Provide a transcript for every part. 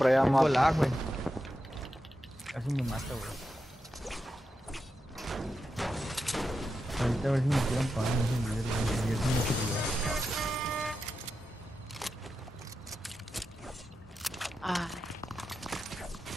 por allá más. lag, güey. Casi me mata, güey. Ahorita a ver si me tiran para no sentir, güey. Es mucho cuidado. Ay.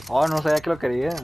Oh, no sabía que lo quería.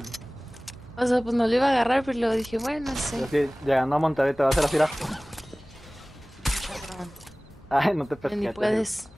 O sea, pues no lo iba a agarrar, pero luego dije, bueno, sí. Llegando a Monterrey te va a hacer así. Ay, no te Ya Ni puedes.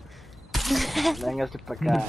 Venga, estoy para acá.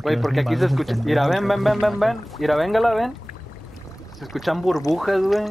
Güey, porque aquí se escucha. Mira, ven, ven, ven, ven, ven. Mira, véngala, ven. Se escuchan burbujas, güey.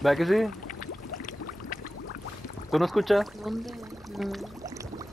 ¿Verdad que sí? ¿Tú no escuchas? ¿Dónde? No.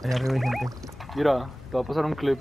Allá arriba hay gente. Mira, te va a pasar un clip.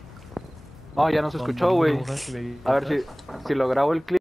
No, ya no se escuchó, güey. A ver si, si lo grabo el clip.